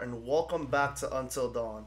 and welcome back to Until Dawn.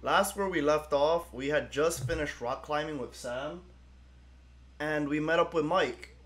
Last where we left off, we had just finished rock climbing with Sam, and we met up with Mike.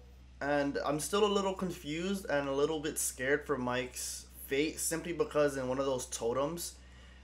And I'm still a little confused and a little bit scared for Mike's fate, simply because in one of those totems,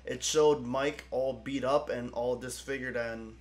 it showed Mike all beat up and all disfigured and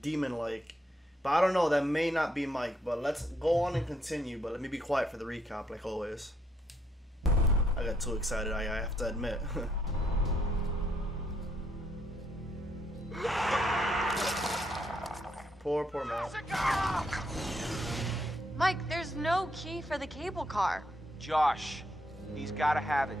demon-like. But I don't know, that may not be Mike. But let's go on and continue. But let me be quiet for the recap, like always. I got too excited, I, I have to admit. poor, poor man. Mike, there's no key for the cable car. Josh, he's gotta have it.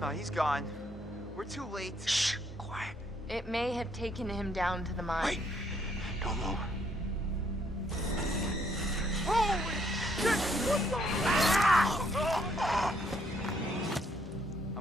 No, he's gone. We're too late. Shh, quiet. It may have taken him down to the mine. Wait, don't move. Holy shit! What ah!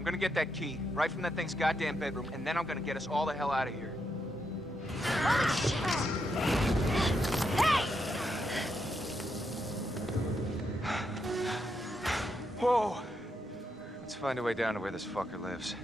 I'm gonna get that key, right from that thing's goddamn bedroom, and then I'm gonna get us all the hell out of here. Whoa! Let's find a way down to where this fucker lives.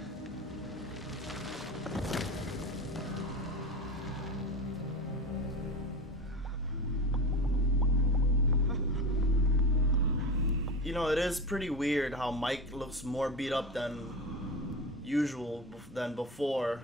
Know, it is pretty weird how Mike looks more beat up than usual than before.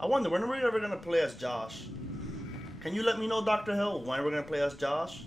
I wonder when are we ever gonna play as Josh? Can you let me know, Doctor Hill, when are we're gonna play as Josh?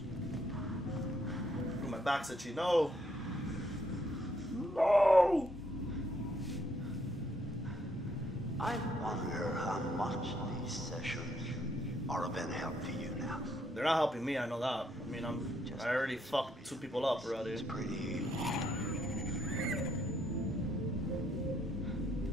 My back's itchy. No. No. I wonder how much these sessions are of any help to you now. They're not helping me. I know that. I mean, I'm. I already fucked two people up already. It's pretty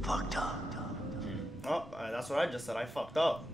fucked up. Oh, uh, that's what I just said. I fucked up.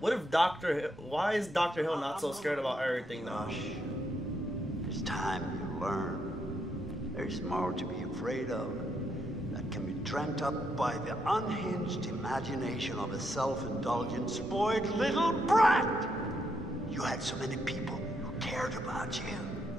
What if Doctor? Hill, why is Doctor Hill not so scared about everything now? It's time you learn. There's more to be afraid of that can be dreamt up by the unhinged imagination of a self-indulgent, spoiled little brat. You had so many people who cared about you.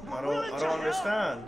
I don't. I don't help. understand.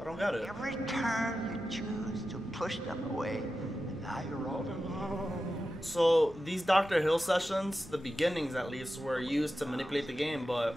I don't get it. Every turn you choose to push them away, and now you're all alone. So these Doctor Hill sessions, the beginnings at least, were used to manipulate the game, but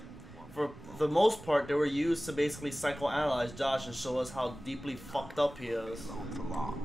for the most part, they were used to basically psychoanalyze Josh and show us how deeply fucked up he is. Alone for long.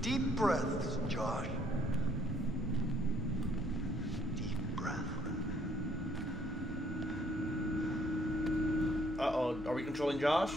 Deep breaths, Josh. Deep breath. Uh oh, are we controlling Josh?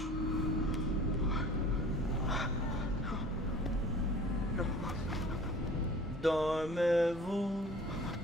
Dormez-vous,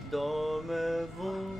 dormez-vous.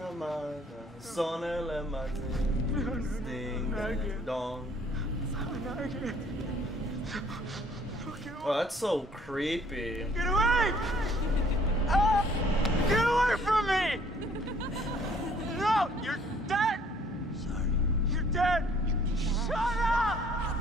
Le matin, sonne le matin. Ding ding dong. Oh, that's so creepy. Get away! Ah! Get away from me! No, you're dead! Sorry. You're dead! Shut up!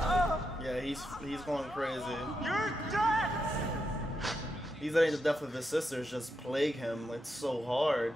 Oh, Yeah, he's he's going crazy. you're dead! He's letting the death of his sisters just plague him. It's so hard.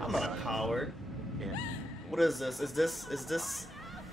I'm not a coward. What is this? Is this is this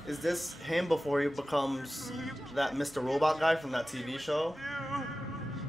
is this him before he becomes that Mr. Robot guy from that TV show?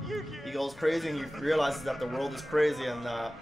You, you He goes crazy and he realizes that the world is crazy and that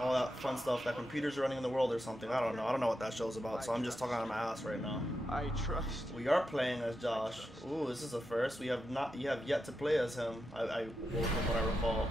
all that fun stuff that computers are running in the world or something. I don't know. I don't know what that show's about, so I'm just talking out of my ass right now. I trust. We are playing as Josh. Ooh, this is a first. We have not. You have yet to play as him. I, I well, from what I recall.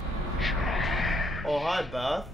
Oh hi, Beth.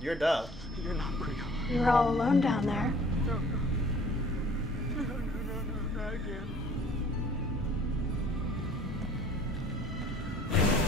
You're deaf. You're not real. You're all alone down there. No, no. No, no, no, no, not again.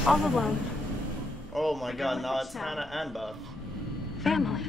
All alone. Oh my God! Now it's Hannah and Beth. Family.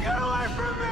Get away from me!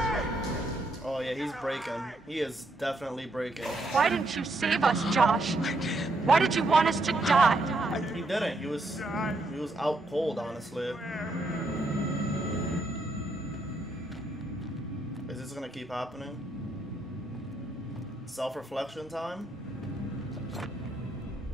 Oh yeah, he's breaking. He is definitely breaking. Why didn't you save us, Josh? Why did you want us to die? He didn't. He was he was out cold, honestly. Is this gonna keep happening? Self-reflection time?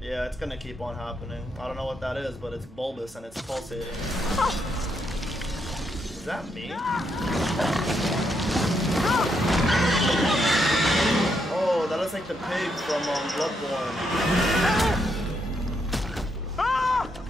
Yeah, it's gonna keep on happening. I don't know what that is, but it's bulbous and it's pulsating. Is that me? Oh, that looks like the pig from um, Bloodborne.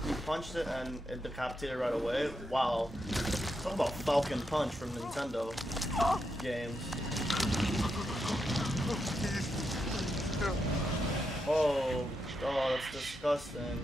He punched it and it decapitated right away. Wow. Talk about Falcon Punch from Nintendo games. Oh, oh, that's disgusting.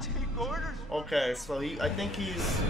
Take orders. Okay, so he, I think he's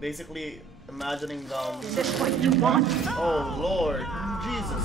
basically imagining them. Is this what you want? Oh Lord, Jesus,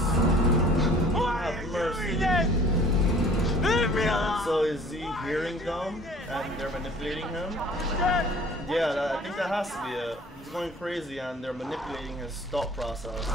Why have mercy. Leave me alone. So is he hearing them and they're manipulating him? Yeah, that, I think that has to be it. He's going crazy and they're manipulating his thought process.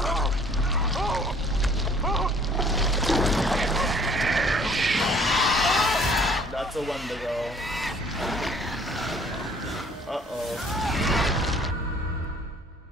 That's a Wendigo. Uh-oh.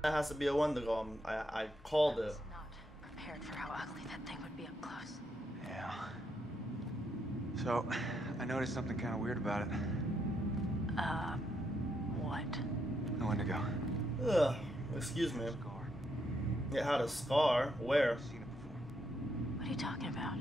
That has to be a Wendigo. I'm- I, I called it. Not prepared for how ugly that thing would be up close. Yeah. So, I noticed something kind of weird about it. Uh, what? The Wendigo. Ugh, excuse me. Scar. It had a scar. Where? I've seen it before. What are you talking about?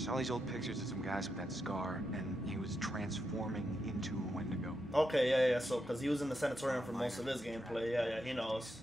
Saw these old pictures of some guys with that scar, and he was transforming into a Wendigo. Okay, yeah, yeah. So, because he was in the sanatorium for most of his gameplay. Yeah, yeah, he knows.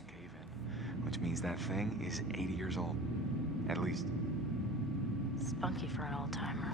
Which means that thing is 80 years old. At least. Spunky for an old timer.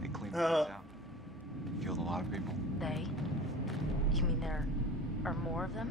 They cleaned the Uh. out. Killed a lot of people. They? You mean there are more of them?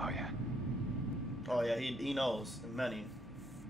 Oh, yeah. Oh yeah, he, he knows. Many.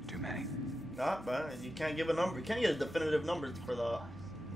Too many. Not, but you can't give a number. You can't get a definitive number for the.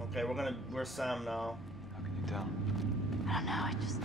Okay, we're gonna. We're Sam now. How can you tell? I don't know, I just.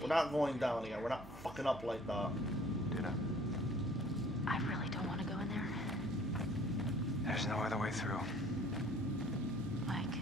We're not going down again. We're not fucking up like that. Did I? I really don't want to go in there. There's no other way through. Mike.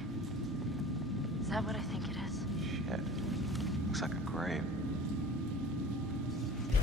Is that what I think it is? Shit. Looks like a grave. His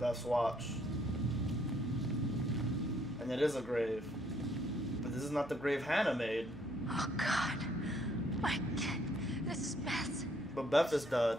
best watch. And it is a grave. But this is not the grave Hannah made. Oh, God. Mike. This is Beth. But Beth is dead.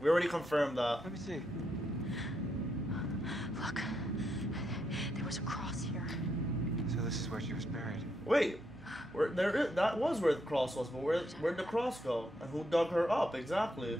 We already confirmed that. Let me see. Look. There was a cross here. So this is where she was buried. Wait, where there is, that was where the cross was, but where where'd the cross go? And who dug her up exactly?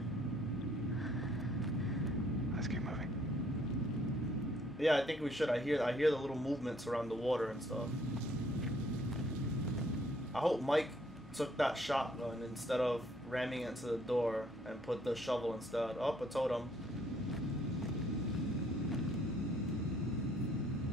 Let's keep moving. Yeah, I think we should. I hear I hear the little movements around the water and stuff. I hope Mike took that shotgun instead of ramming it to the door and put the shovel instead. Oh, a totem.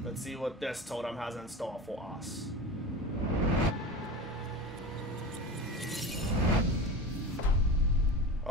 Let's see what this totem has in store for us.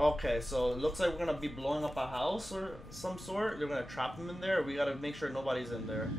Okay, so it looks like we're gonna be blowing up a house or some sort. They're gonna trap them in there. We gotta make sure nobody's in there.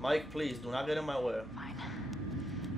Mike, please do not get in my way. Fine.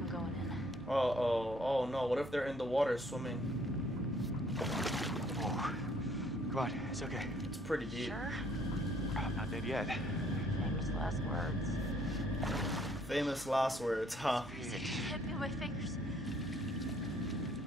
I'm going in. Oh, oh, oh no! What if they're in the water swimming? Oh. Come on, it's okay. It's pretty deep. Sure? I'm not dead yet. Famous last words. Famous last words, huh? Is it? Can't feel my fingers.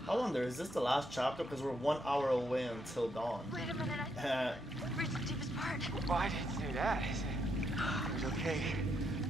I wonder, is this the last chapter? Because we're one hour away until dawn. Wait a minute. I reached the deepest part. Well, I didn't say that. I said it was okay.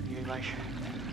You mean like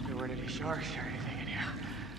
there weren't any sharks or anything in here?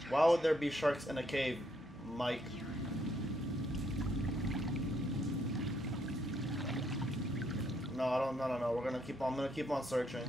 Why would there be sharks in a cave, Mike? No, I don't. No, no, no. We're gonna keep on. I'm gonna keep on searching.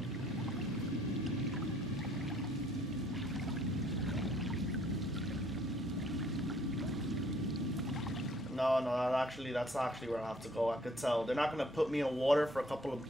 No, no. That actually, that's actually where I have to go. I could tell. They're not gonna put me in water for a couple of,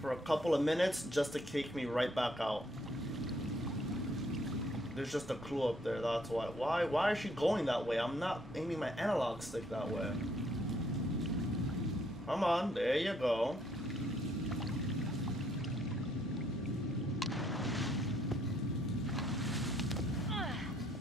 for a couple of minutes just to kick me right back out. There's just a clue up there. That's why. Why? Why is she going that way? I'm not aiming my analog stick that way. Come on. There you go.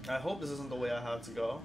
I hope this isn't the way I have to go.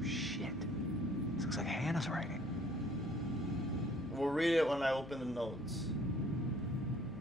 Oh, shit. This looks like Hannah's writing. We'll read it when I open the notes.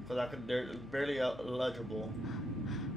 Because I could, they're barely legible.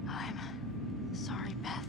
I'm sorry, Beth.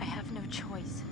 I have no choice.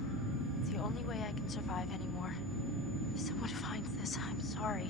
It's the only way I can survive anymore. If someone finds this, I'm sorry.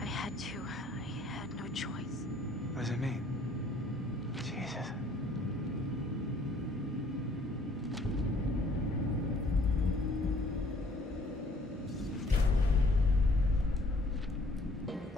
I had to. I had no choice. What does it mean? Jesus.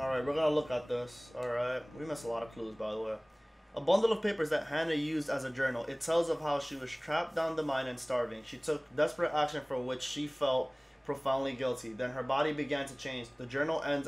Alright, we're gonna look at this. Alright. We missed a lot of clues, by the way. A bundle of papers that Hannah used as a journal. It tells of how she was trapped down the mine and starving. She took desperate action for which she felt profoundly guilty. Then her body began to change. The journal ends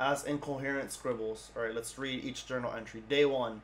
as incoherent scribbles. Alright, let's read each journal entry. Day 1.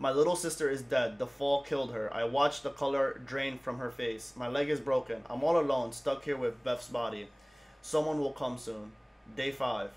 My little sister is dead. The fall killed her. I watched the color drain from her face. My leg is broken. I'm all alone, stuck here with Beth's body. Someone will come soon. Day 5.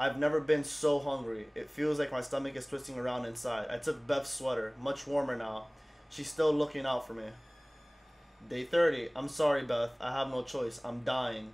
I've never been so hungry. It feels like my stomach is twisting around inside. I took Beth's sweater, much warmer now. She's still looking out for me. Day 30. I'm sorry, Beth. I have no choice. I'm dying.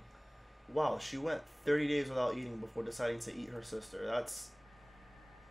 Wow, she went 30 days without eating before deciding to eat her sister. That's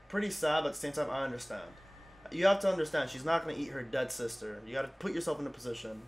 pretty sad, but at the same time, I understand. You have to understand, she's not going to eat her dead sister. You got to put yourself in a position.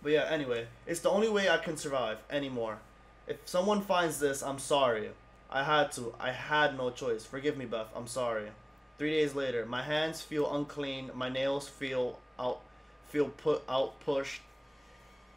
But yeah, anyway, it's the only way I can survive anymore. If someone finds this, I'm sorry. I had to. I had no choice. Forgive me, Beth. I'm sorry. Three days later, my hands feel unclean. My nails feel out, feel put out, pushed.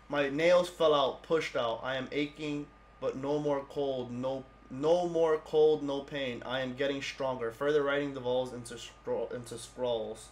My nails fell out, pushed out. I am aching, but no more cold. No, no more cold. No pain. I am getting stronger. Further writing the vowels into scroll into scrolls.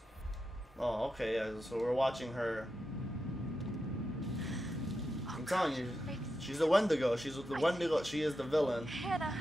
Oh, okay. Yeah. So we're watching her. I'm oh, telling you, she's the Wendigo. She's the Wendigo. She is the villain. Hannah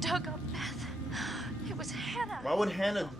dug up Beth. It was Hannah. Why would Hannah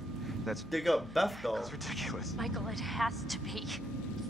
That's dig up Beth though? that's ridiculous. Michael, it has to be.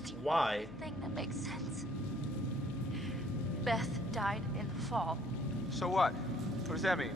It's the Why? only thing that makes sense. Beth died in the fall, So what? What does that mean?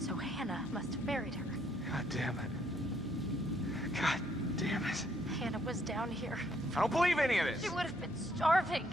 so Hannah must have buried her. God damn it. God damn it. Hannah was down here. I don't believe any of this. She would have been starving.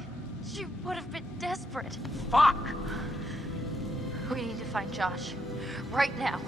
She would have been desperate. Fuck! We need to find Josh. Right now.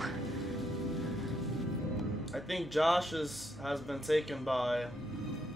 I think Josh is, has been taken by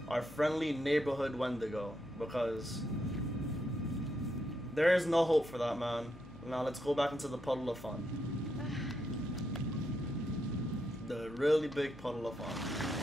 our friendly neighborhood Wendigo because there is no hope for that man. Now let's go back into the puddle of fun. The really big puddle of fun.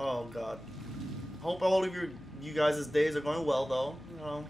Oh god. Hope all of your you guys' days are going well though. You know.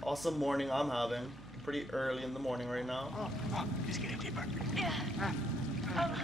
Awesome morning I'm having. Pretty early in the morning right now. Oh, oh, he's getting deeper. Yeah. Ah.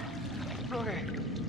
Okay,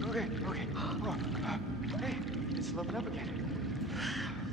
okay, okay. Oh, uh, hey, it's sloping up again.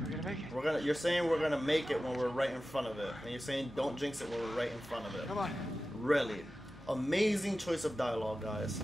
We're gonna make it. We're gonna you're saying we're gonna make it when we're right in front of it. And you're saying don't jinx it when we're right in front of it. Come on. Really. Amazing choice of dialogue, guys.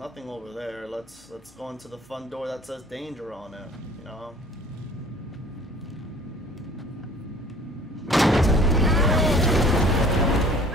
Nothing over there. Let's let's go into the fun door that says danger on it. You know.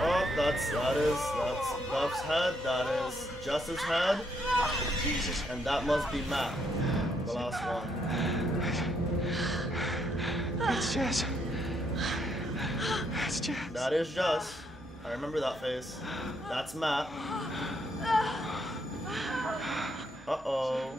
Oh, that's that is that's Buff's head. That is Jess's head, Jesus. and that must be Matt, the last one. It's Jess. It's Jess. That is Jess. I remember that face. That's Matt. Uh oh.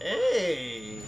Hey.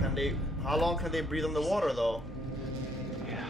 Can they? How long can they breathe underwater though? Yeah.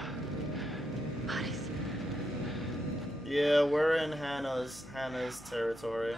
Bodies. Yeah, we're in Hannah's Hannah's territory.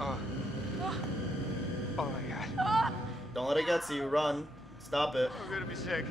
Oh. Oh my god. Don't let it get to you. Run. Stop it. I'm gonna be sick.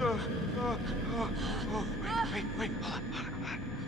Uh, oh, oh, oh, oh. Wait, wait, wait. Hold on, hold on,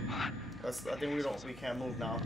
hold on. That's. I think we don't. We can't move now.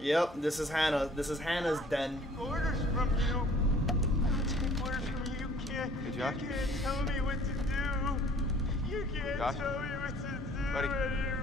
Yep. This is Hannah. This is Hannah's den. Orders from you. I take orders from you. You can't. Hey, Josh? You can't tell me what to do. You can't Josh? tell me what to do Buddy?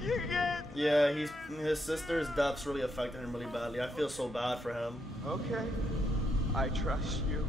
Anymore. You can't. Yeah, he's his sister's death's really affected him really badly. I feel so bad for him. Okay. I trust you.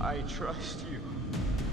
I trust you.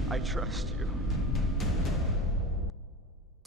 I trust you.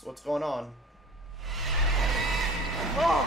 What's going on? Oh,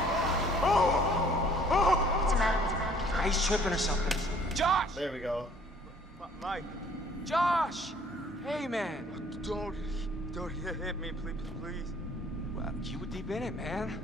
What's the matter with him? He's tripping or something. Josh! There we go. Mike. Josh! Hey, man. Don't, don't hit me, please, please. Well, you were deep in it, man.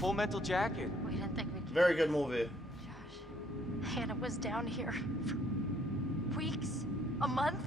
Full mental jacket. We didn't think we could. Very good movie. Josh. Hannah was down here for weeks, a month.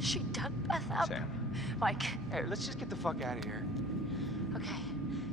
She dug Beth up. Sam. Mike, Hey, let's just get the fuck out of here. okay.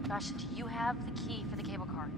Josh, do you have the key for the cable car?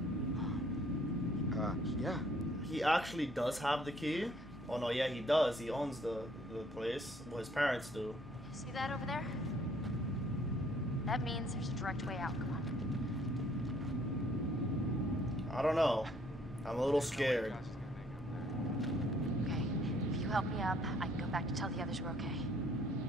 Uh, yeah. He actually does have the key. Oh no, yeah, he does. He owns the the place. Well, his parents do. You see that over there? That means there's a direct way out. Come on. I don't know. I'm a little scared. Okay. If you help me up, I can go back to tell the others we're okay.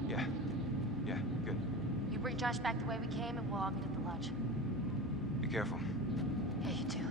Yeah. Yeah, good. You bring Josh back the way we came, and we'll all meet at the lodge. Be careful. Yeah, you too.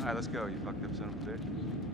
All right, let's go. You fucked up son of a bitch.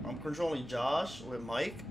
I'm controlling Josh with Mike.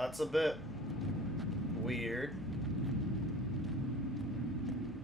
That's a bit weird.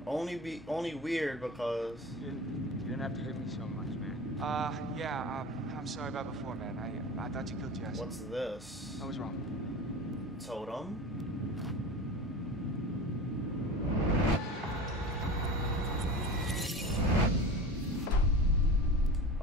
Only be only weird because You didn't, you didn't have to hit me so much, man. Uh, yeah, um, I'm sorry about before, man. I, I thought you killed Jess. what's this? I was wrong. Totem.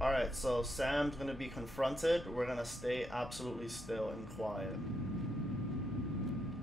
Alright, so Sam's gonna be confronted. We're gonna stay absolutely still and quiet.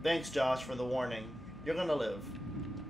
Thanks, Josh, for the warning. You're gonna live.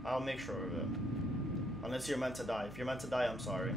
I'll make sure of it. Unless you're meant to die. If you're meant to die, I'm sorry.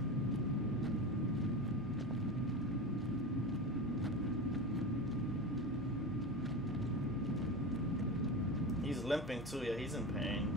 He's limping too, yeah, he's in pain.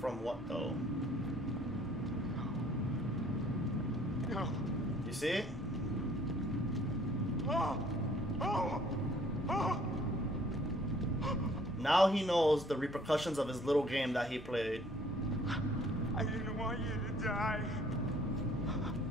From what though? No. You see? Oh! Oh! Oh! Now he knows the repercussions of his little game that he played. I didn't want you to die.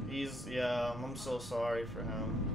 He's, yeah, I'm so sorry for him.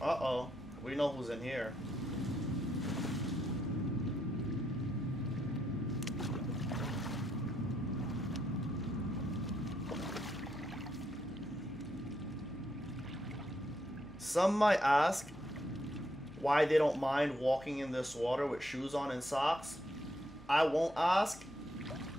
Uh-oh. We know who's in here. Some might ask why they don't mind walking in this water with shoes on and socks. I won't ask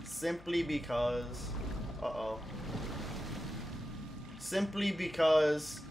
simply because uh-oh. Simply because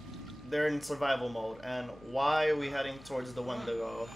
they're in survival mode and why are we heading towards the Wendigo?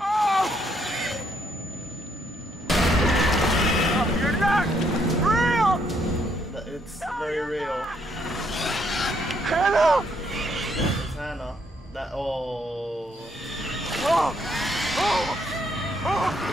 You're not real! It's very real. Hannah! That oh Oh! Oh! Oh!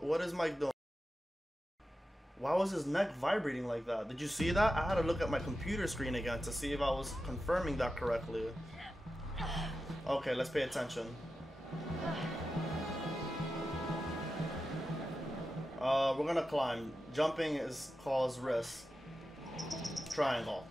What is Mike doing? Why was his neck vibrating like that? Did you see that? I had to look at my computer screen again to see if I was confirming that correctly. Okay, let's pay attention. We're gonna climb. Jumping is cause risk. Triangle.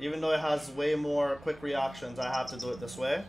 Even though it has way more quick reactions, I have to do it this way.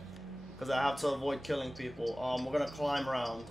Because I have to avoid killing people. Um, we're gonna climb around.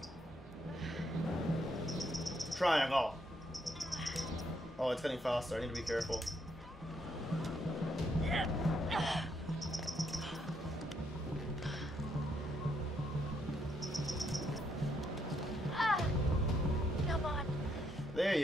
Triangle. Oh, it's getting faster. I need to be careful.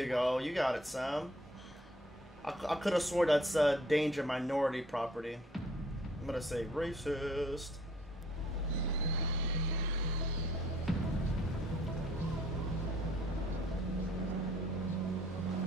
You go. You got it, Sam. I, I could have swore that said danger minority property. I'm gonna say racist.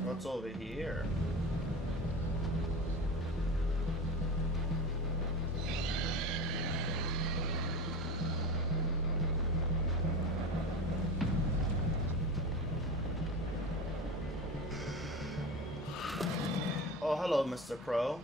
What's over here? Mr. Crow.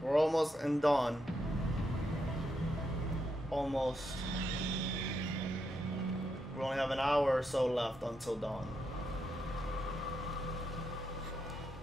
We're almost in dawn. Almost. We only have an hour or so left until dawn.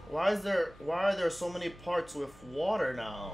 Why is there why are there so many parts with water now?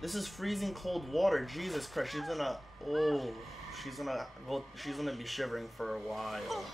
This is freezing cold water. Jesus Christ, she's gonna oh she's gonna go she's gonna be shivering for a while.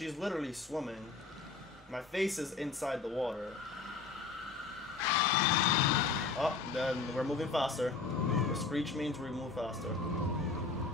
She's literally swimming. My face is inside the water. Oh, then we're moving faster. The screech means we move faster.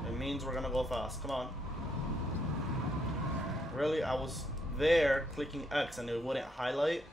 It means we're gonna go fast. Come on. Really? I was there clicking X and it wouldn't highlight?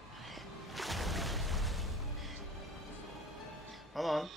Come on.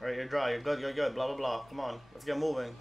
Alright, you're dry. You're good. You're good. Blah, blah, blah. Come on. Let's get moving.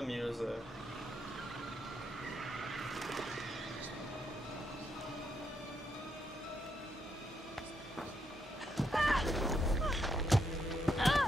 The music.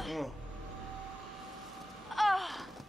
Mm.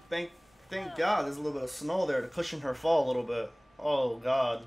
Thank, thank God there's a little bit of snow there to cushion her fall a little bit. Oh God.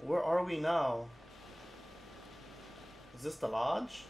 Where are we now? Is this the lodge?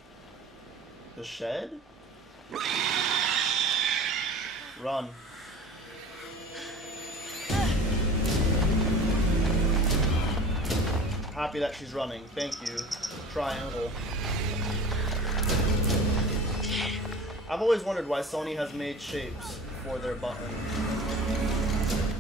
The shed? Run. Happy that she's running. Thank you. Triangle. I've always wondered why Sony has made shapes for their button.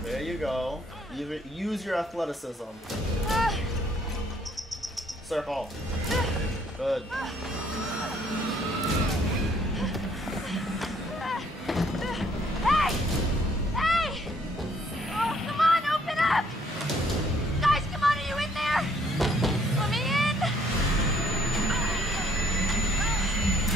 There you go. Use your athleticism. Circle. Good.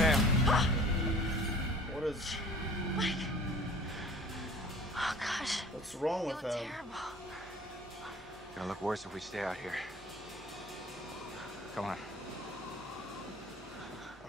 Sam, What is... Mike. Oh, gosh. What's wrong with look him? terrible. gonna look worse if we stay out here. Come on.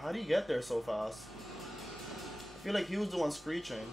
How do you get there so fast? I feel like he was the one screeching.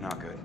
Not good.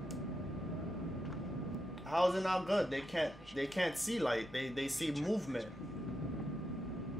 How is it not good? They can't they can't see light. They they see movement.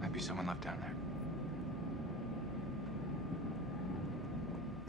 Might be someone left down there.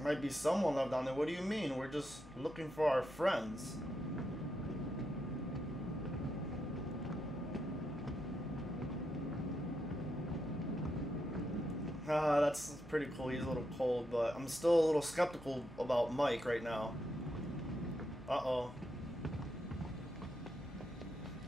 Might be someone left down there. What do you mean? We're just looking for our friends. Ah, that's pretty cool. He's a little cold, but I'm still a little skeptical about Mike right now. Uh-oh.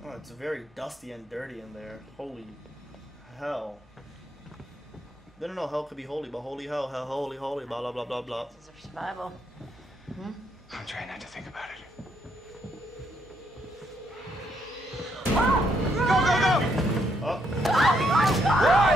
Oh, it's very dusty and dirty in there. Holy hell. Didn't know hell could be holy, but holy hell, hell, holy, holy, blah, blah, blah, blah, blah. This is survival. Hmm? I'm trying not to think about it. Oh, this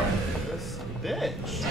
bitch.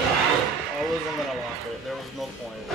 I wasn't gonna lock it. There was no point.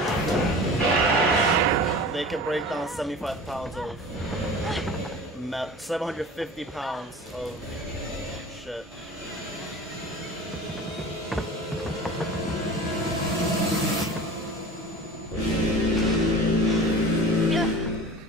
They could break down 75 pounds of 750 pounds of shit.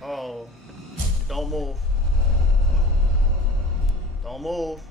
Oh, don't move. Don't move.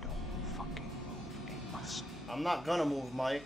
I'm not gonna move, Mike.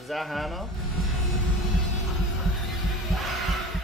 Is that Hannah?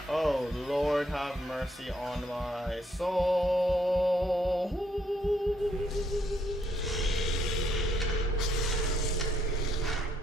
Oh, Lord, have mercy on my soul.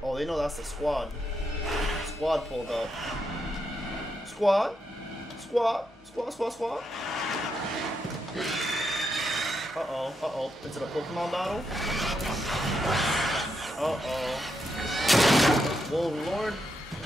Oh, they know that's the squad. Squad pulled up. Squad? Squad? Squad, squad, squad? Uh-oh, uh-oh. Is it a Pokemon battle? Uh-oh. Well, Lord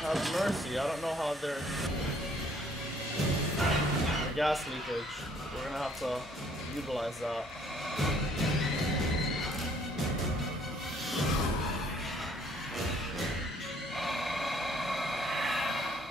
have mercy. I don't know how they're... The gas leakage. We're gonna have to utilize that.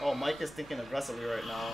Oh, Mike is thinking aggressively right now.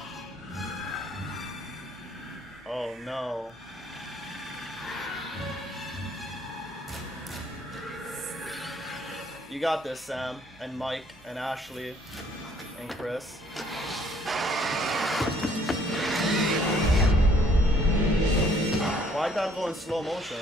Oh no. You got this, Sam, and Mike, and Ashley, and Chris. Why'd that go in slow motion?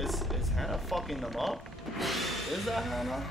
Is, is Hannah fucking them up? Is that Hannah?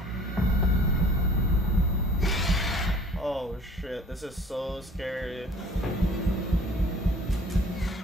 Oh shit, this is so scary.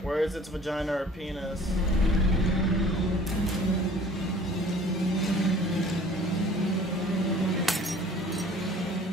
Where is its vagina or penis?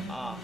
Ah.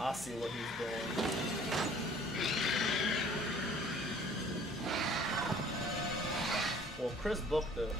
I see what he's doing. Well, Chris booked it.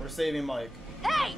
We're saving Mike. Hey!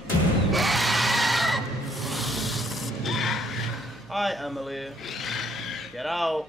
Hi, Emily. Get out.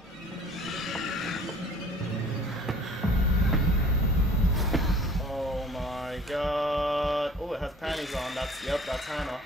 Oh my god. Oh, it has panties on. That's, yep, that's Hannah.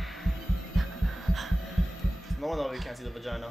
No wonder we can't see the vagina.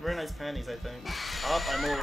Very nice panties, I think. Up, I moved.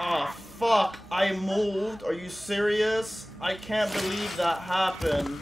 Oh, fuck. I moved. Are you serious? I can't believe that happened.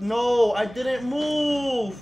No, I didn't move.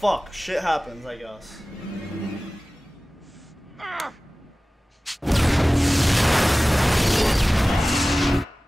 Fuck. Shit happens, I guess.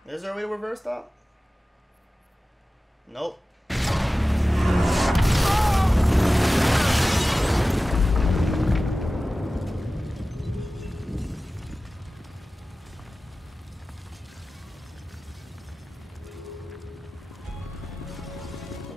Is there a way to reverse that? Nope.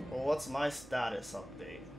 What's my status update?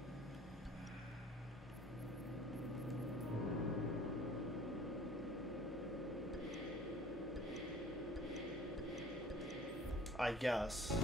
I guess.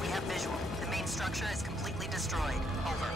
We have visual. The main structure is completely destroyed. Over.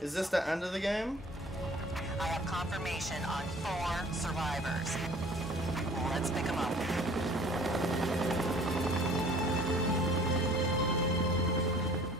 Is this the end of the game? I have confirmation on four survivors. Let's pick them up.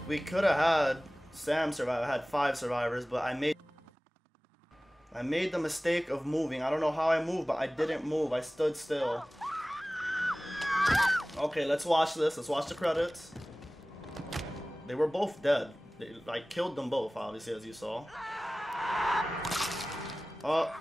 We could have had Sam survive. I had five survivors, but I made I made the mistake of moving. I don't know how I moved, but I didn't move. I stood still. Okay, let's watch this. Let's watch the credits. They were both dead. They, I killed them both, obviously, as you saw. Oh.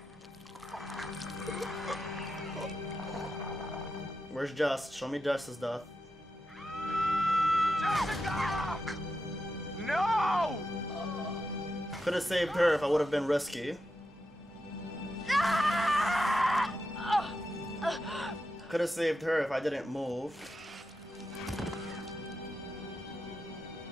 Where's Jess? Show me Jess's death. Jessica! No! Could have saved her if I would have been risky. Could have saved her if I didn't move.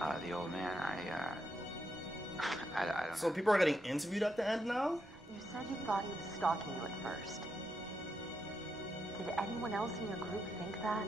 Uh, the old man, I, uh, I, I don't So people are getting interviewed at the end now? You said you thought he was stalking you at first. Did anyone else in your group think that?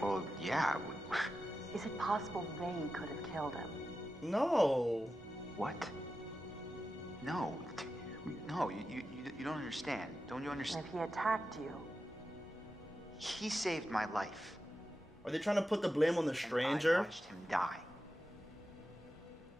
Well, yeah. w- Is it possible they could have killed him? No. What? No. No, you, you, you- you don't understand. Don't you understand? if he attacked you, He saved my life. Are they trying to put the blame on the and I watched him die.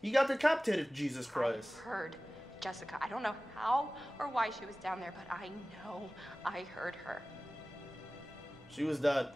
He got decapitated, Jesus Christ. I heard Jessica. I don't know how or why she was down there, but I know I heard her. She was dead.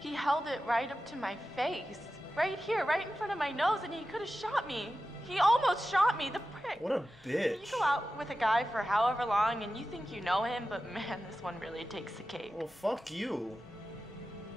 He held it right up to my face. Right here, right in front of my nose, and he could have shot me. He almost shot me, the prick. What a bitch. You go out with a guy for however long and you think you know him, but man, this one really takes the cake. Well, fuck you.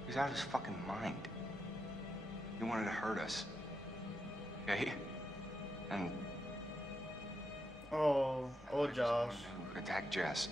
He's out of his fucking mind. He wanted to hurt us. Okay? And Oh, oh, Josh. Attack Jess?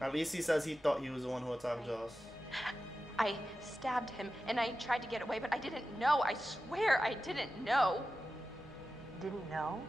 At least he says he thought he was the one who attacked Josh. I stabbed him and I tried to get away, but I didn't know. I swear I didn't know. Didn't know?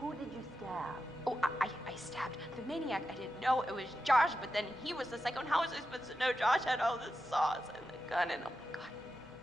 Who did you stab? Oh, I, I, I stabbed the maniac. I didn't know it was Josh, but then he was the psycho. And how was I supposed to know Josh had all the sauce and the gun and oh my god.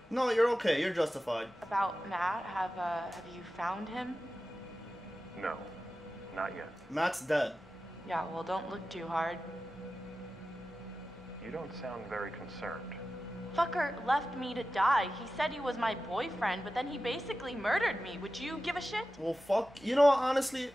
No, you're okay. You're justified. About Matt, have uh, have you found him? No, not yet. Matt's dead. Yeah, well, don't look too hard. You don't sound very concerned. Fucker left me to die. He said he was my boyfriend, but then he basically murdered me. Would you give a shit? Well, fuck. You know what? Honestly,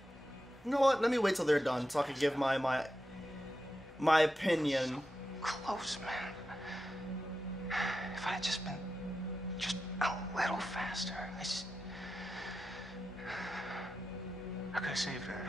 you know what? Let me wait till they're done so I can give my my my opinion. Close, man. If I had just been just a little faster, I just. I could have saved her.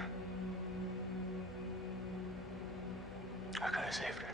I could have saved her.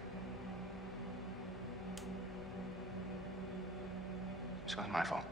It was my fault.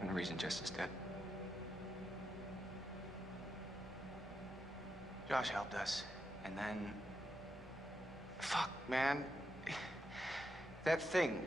And the reason Jess is dead. Josh helped us, and then. Fuck, man. That thing,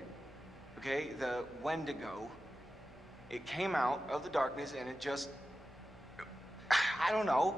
okay, the Wendigo, it came out of the darkness and it just. I don't know.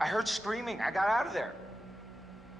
I heard screaming. I got out of there.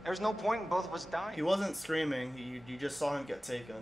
There's no point in both of us dying. He wasn't screaming. You you just saw him get taken.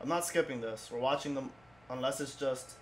I'm not skipping this. We're watching them unless it's just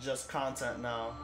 just content now.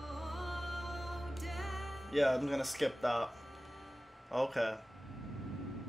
Yeah, I'm gonna skip that. Okay.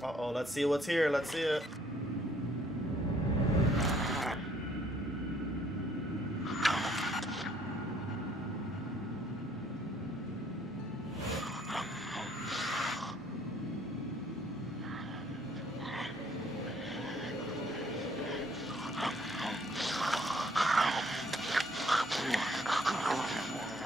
Uh oh, let's see what's here. Let's see it.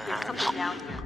There's something down here.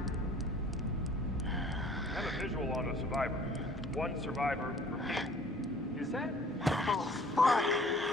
I have a visual on a survivor. One survivor. Repeat. Is that? Oh, fuck!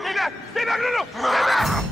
Stay back! Stay back! No, no! Stay back!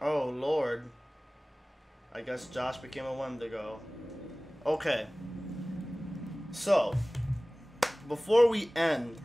Oh lord. I guess Josh became a Wendigo. Okay. So, before we end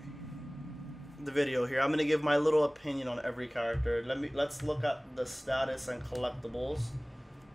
the video here, I'm gonna give my little opinion on every character. Let me let's look at the status and collectibles,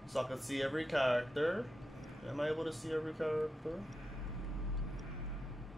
so I can see every character. Am I able to see every character?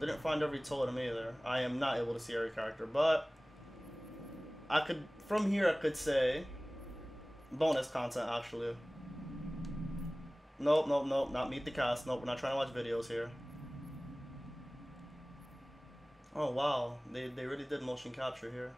Didn't find every totem either. I am not able to see every character, but I could from here I could say bonus content actually. Nope, nope, nope, not meet the cast. Nope, we're not trying to watch videos here. Oh wow, they they really did motion capture here.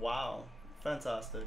Wow, fantastic.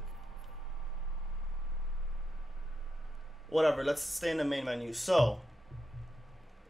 Whatever, let's stay in the main menu. So,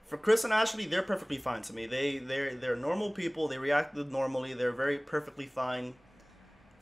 for Chris and Ashley, they're perfectly fine to me. They they're they're normal people. They reacted normally. They're very perfectly fine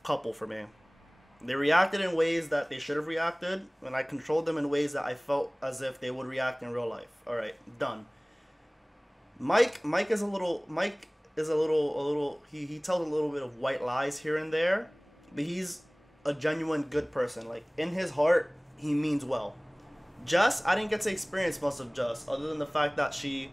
couple for me. They reacted in ways that they should have reacted, and I controlled them in ways that I felt as if they would react in real life. All right, done. Mike, Mike is a little, Mike is a little, a little. He he tells a little bit of white lies here and there, but he's a genuine good person. Like in his heart, he means well. Jess, I didn't get to experience most of Jess, other than the fact that she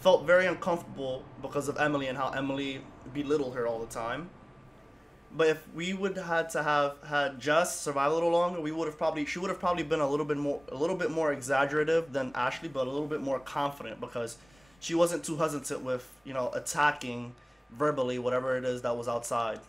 felt very uncomfortable because of Emily and how Emily belittled her all the time. But if we would had to have had Jess survive a little longer, we would have probably she would have probably been a little bit more a little bit more exaggerative than Ashley, but a little bit more confident because she wasn't too hesitant with you know attacking verbally whatever it is that was outside.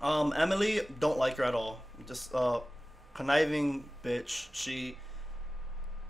Um, Emily don't like her at all. Just uh, conniving bitch. She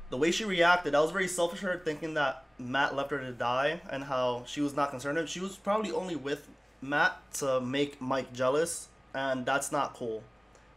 the way she reacted, that was very selfish her thinking that Matt left her to die and how she was not concerned. She was probably only with Matt to make Mike jealous, and that's not cool.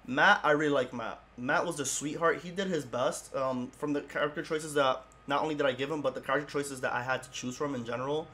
Matt, I really like Matt. Matt was the sweetheart. He did his best. Um, from the character choices that not only did I give him, but the character choices that I had to choose from in general.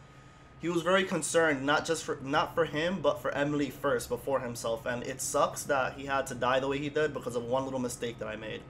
He was very concerned, not just for not for him, but for Emily first before himself. And it sucks that he had to die the way he did because of one little mistake that I made.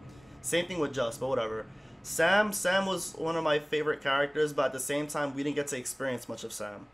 Same thing with Just, but whatever. Sam, Sam was one of my favorite characters, but at the same time, we didn't get to experience much of Sam.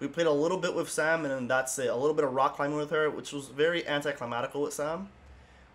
We played a little bit with Sam, and then that's it. A little bit of rock climbing with her, which was very anticlimactical with Sam.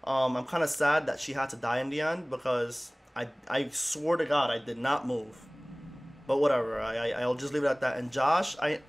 Um, I'm kind of sad that she had to die in the end because I, I swore to God I did not move. But whatever, I, I, I'll just leave it at that. And Josh, I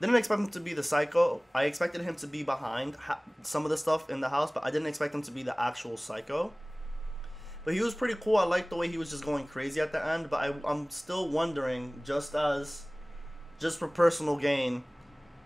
didn't expect him to be the psycho. I expected him to be behind some of the stuff in the house, but I didn't expect him to be the actual psycho. But he was pretty cool. I liked the way he was just going crazy at the end. But I, I'm still wondering, just as, just for personal gain,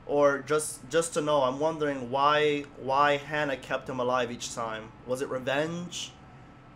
or just just to know, I'm wondering why why Hannah kept him alive each time. Was it revenge?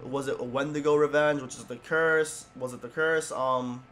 Was it a Wendigo revenge, which is the curse? Was it the curse? Um,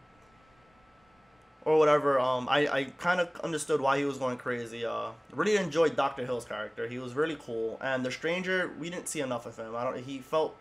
or whatever. Um, I, I kind of understood why he was going crazy. Uh, really enjoyed Doctor Hill's character. He was really cool. And the stranger, we didn't see enough of him. I don't. He felt,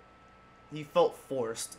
he felt forced.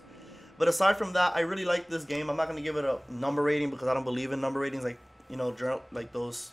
But aside from that, I really like this game. I'm not gonna give it a number rating because I don't believe in number ratings like you know journal like those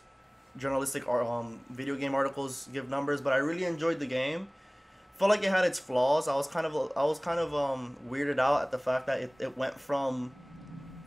journalistic or um video game articles give numbers. But I really enjoyed the game. Felt like it had its flaws. I was kind of I was kind of um weirded out at the fact that it, it went from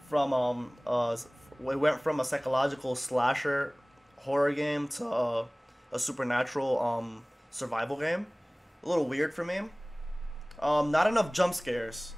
from um uh we went from a psychological slasher horror game to a, a supernatural um, survival game. A little weird for me. Um, not enough jump scares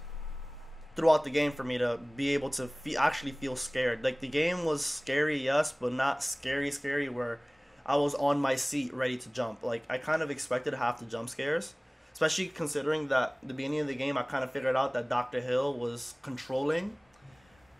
throughout the game for me to be able to fe- actually feel scared. Like the game was scary, yes, but not scary, scary where I was on my seat ready to jump. Like I kind of expected half the jump scares, especially considering that the beginning of the game I kind of figured out that Dr. Hill was controlling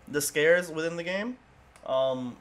the scares within the game. Um,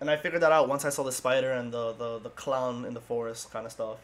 and I figured that out once I saw the spider and the, the, the clown in the forest kind of stuff.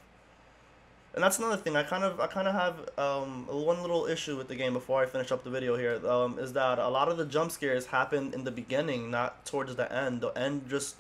And that's another thing. I kind of I kind of have um, one little issue with the game before I finish up the video here. Um, is that a lot of the jump scares happen in the beginning, not towards the end. The end just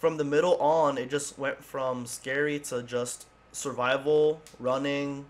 from the middle on, it just went from scary to just survival, running,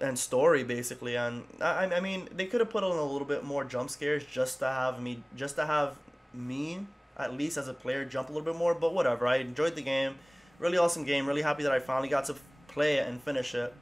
and story basically. And I I mean they could have put on a little bit more jump scares just to have me just to have me at least as a player jump a little bit more. But whatever. I enjoyed the game. Really awesome game. Really happy that I finally got to play it and finish it.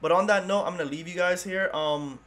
But on that note, I'm gonna leave you guys here. Um,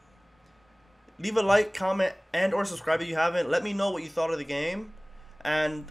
leave a like, comment, and or subscribe if you haven't. Let me know what you thought of the game, and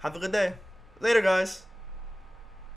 have a good day. Later, guys.